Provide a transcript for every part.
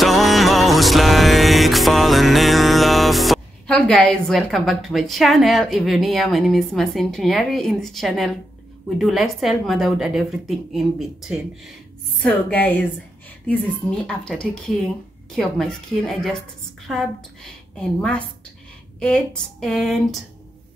It's almost like falling in love. Hello guys, welcome back to my channel. If you're new, my name is Mercy Ntinyari. In this channel, we do lifestyle, motherhood, and everything in between. So guys, this is me after taking care of my skin. I just scrubbed and masked it and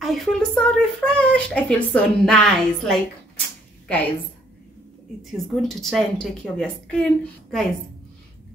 I feel so refreshed. I feel so nice. Like, guys, it is good to try and take care of your skin. Guys,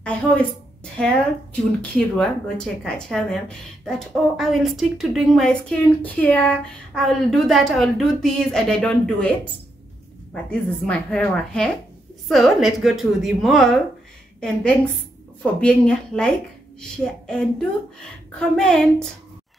I always tell June Kirwa, go check her channel, that oh, I will stick to doing my skincare. I will do that, I will do this, and I don't do it. But this is my hair, hair. So let's go to the mall. And thanks for being here. Like, share, and do comment.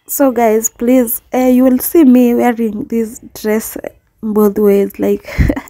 So guys, please, uh, you will see me wearing this dress both ways. Like,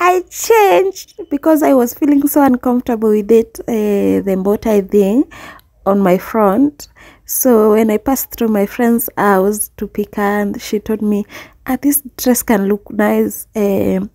I changed because I was feeling so uncomfortable with it, uh, the tie thing on my front. So when I passed through my friend's house to pick her, and she told me, ah, this dress can look nice um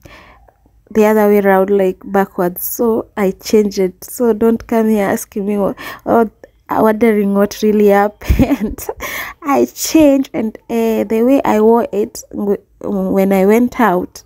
the other way around, like backwards. So I changed it. So don't come here asking me what, or wondering what really happened. I changed, and uh, the way I wore it when I went out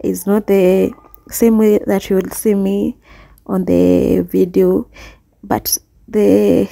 is not the same way that you will see me on the video but the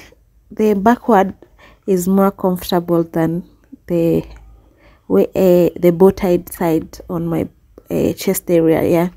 the backward is more comfortable than the way uh, the bow tied side on my uh, chest area yeah.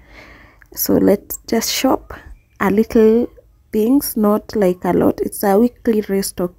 So let's just shop a little things not like a lot. It's a weekly restock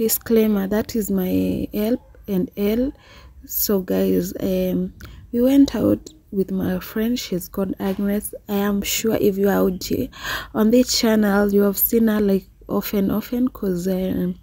disclaimer that is my help and L. So guys, um, we went out with my friend. She's called Agnes. I am sure if you are OG on this channel, you have seen her like often, often, cause um,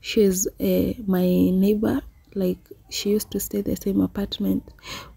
she's uh, my neighbor. Like she used to stay the same apartment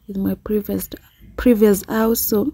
with my previous previous house. So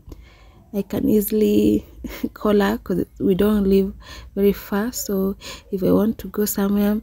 I can easily call her because we don't live very far. So if I want to go somewhere,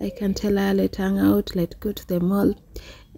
I can tell her let's hang out, let's go to the mall.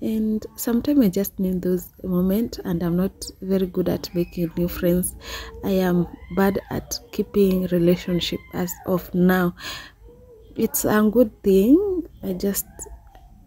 And sometimes I just need those moments, and I'm not very good at making new friends. I am bad at keeping relationship as of now. It's a good thing. I just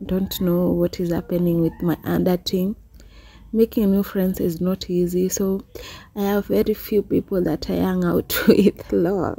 don't know what is happening with my under team making new friends is not easy so i have very few people that i hang out with lol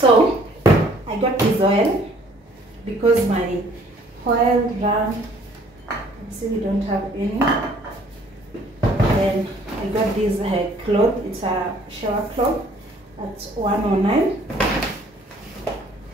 so i got this oil because my oil ran see we don't have any. Then i got this uh, cloth it's a shower cloth at 109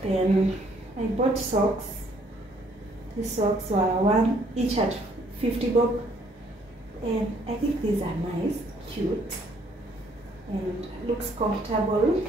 then i bought socks. These socks were one each at 50 bob. And i think these are nice cute and looks comfortable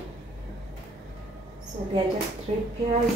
so they are just three pairs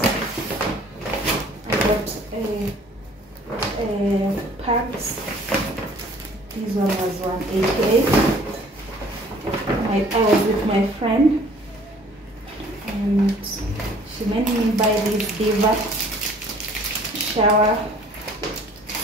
i got a, uh, a uh, packs this one was 188 my, i was with my friend and she made me buy this diva shower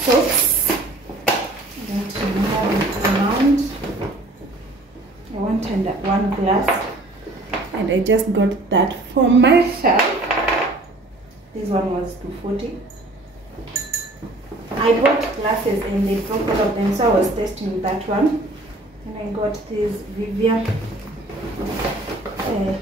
soaps and to have it around. I wanted one glass and I just got that for myself. This one was 240. I bought glasses and they broke all of them, so I was testing that one. And I got this Vivian. Uh,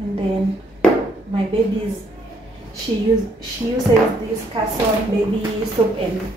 and then my baby's she use she uses this Castle baby soap and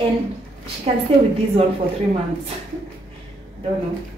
and she can stay with this one for three months. Don't know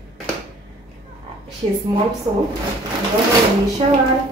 she's small so when we shower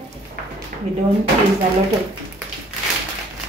we don't use a lot of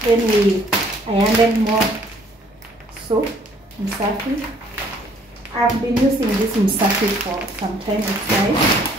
then we I added more soap Msafi I've been using this Msafi for some time outside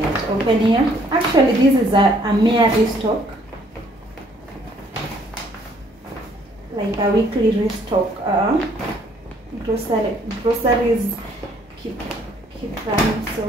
let's open here. Actually this is a, a mere restock. Like a weekly restock uh, grocery groceries keep keep running so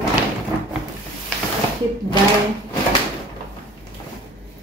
keep buying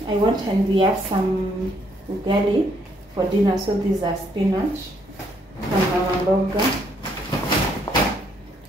I want and we have some ugali for dinner so these are spinach from Mama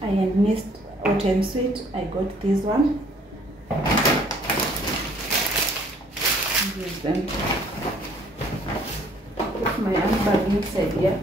I had missed hot and sweet I got this one. Use them. Put my handbag inside here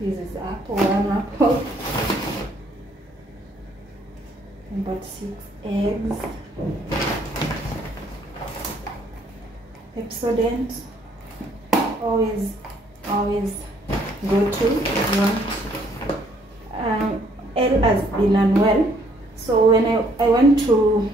This is apple, one apple. Got six eggs. Pepsodent. Always, always go to. Um, Elle has been unwell, so when I, I went to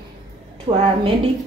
to a medic,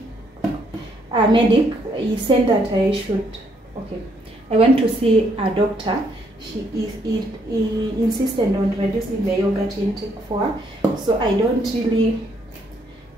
a medic, he said that I should. Okay, I went to see a doctor she is he, he insisted on reducing the yogurt intake for so i don't really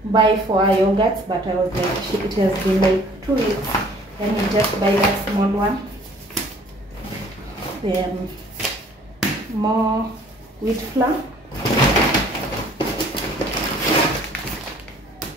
buy for yogurts but i was like she, it has been like two weeks then you just buy that small one. Then more wheat flour.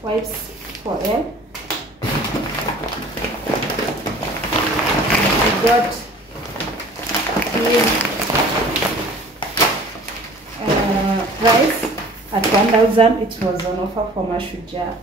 Wipes for air got uh, price? At 1000 it was on offer for Mashujaa.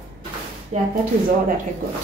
Yeah that is all that I got.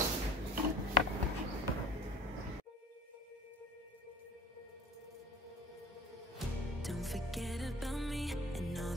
Don't forget about me and all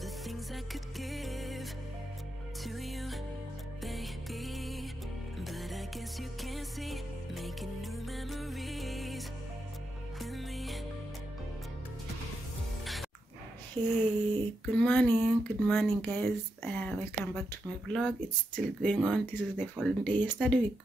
hey good morning good morning guys. Uh, welcome back to my vlog. It's still going on. This is the following day. Yesterday we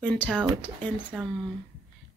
went out and some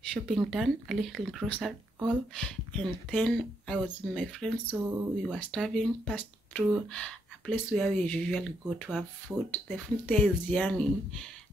shopping done a little grocery all. And then i was with my friends so we were starving passed through a place where we usually go to have food. The food there is yummy.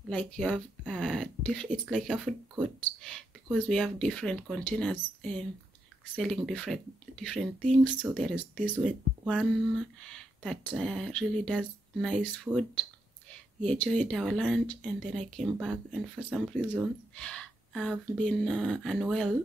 Like you have uh it's like a food court because we have different containers um, selling different different things. So there is this one that uh, really does nice food. We enjoyed our lunch and then i came back and for some reasons i've been uh, unwell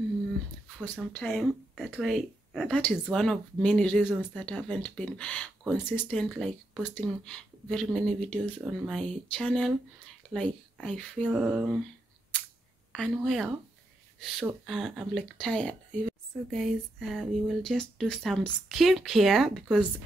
mm, for some time. That way that is one of many reasons that i haven't been consistent like posting very many videos on my channel. Like i feel unwell so uh, i'm like tired. So guys uh, we will just do some skincare because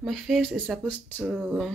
my face is supposed to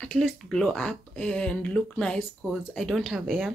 at least glow up and look nice because i don't have hair.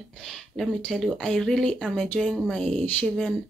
Let me tell you i really am enjoying my shaven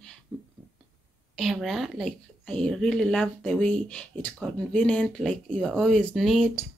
area. Like i really love the way it's convenient. Like you are always neat.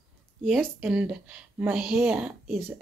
Yes and my hair is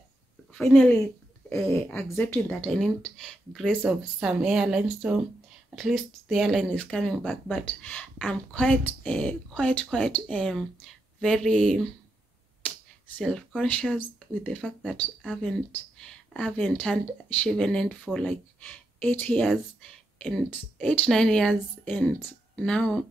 finally uh, accepting that i need grace of some hairline so at least the airline is coming back but i'm quite uh, quite quite um very self-conscious with the fact that i haven't I haven't turned shaven end for like eight years and eight nine years and now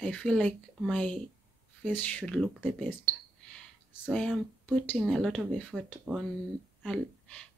i feel like my face should look the best. So i am putting a lot of effort on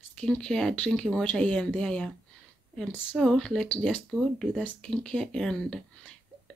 skincare drinking water here and there yeah. And so let's just go do the skincare and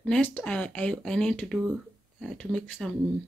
next i i, I need to do uh, to make some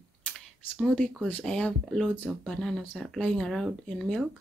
smoothie because i have loads of bananas lying around in milk.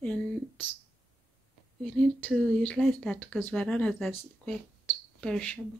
And we need to utilize that because bananas are quite perishable.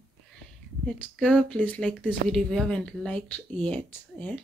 Let's go. Please like this video if you haven't liked yet eh?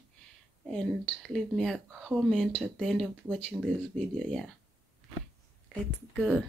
And leave me a comment at the end of watching this video yeah. Let's go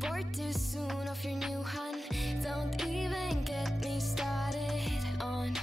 Bored too soon of your new hun. Don't even get me started on.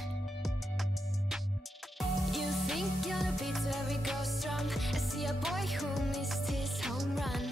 You think you're the beat every ghost drum. I see a boy who missed his home run.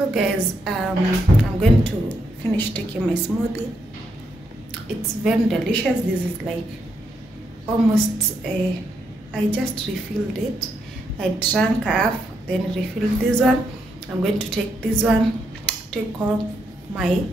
So guys um i'm going to finish taking my smoothie. It's very delicious. This is like almost uh, i just refilled it. I drank half then refilled this one. I'm going to take this one take off my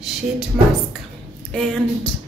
sheet mask and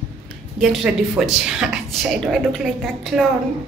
get ready for church i know i look like a clown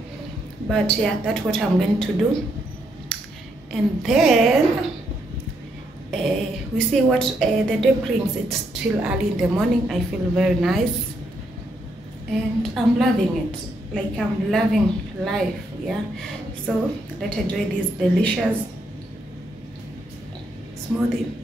but yeah that's what i'm going to do. And then uh, we see what uh, the day brings it's still early in the morning. I feel very nice. And i'm loving it. Like i'm loving life yeah? So let's enjoy this delicious smoothie.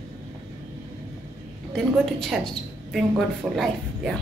Then go to church. Thank god for life yeah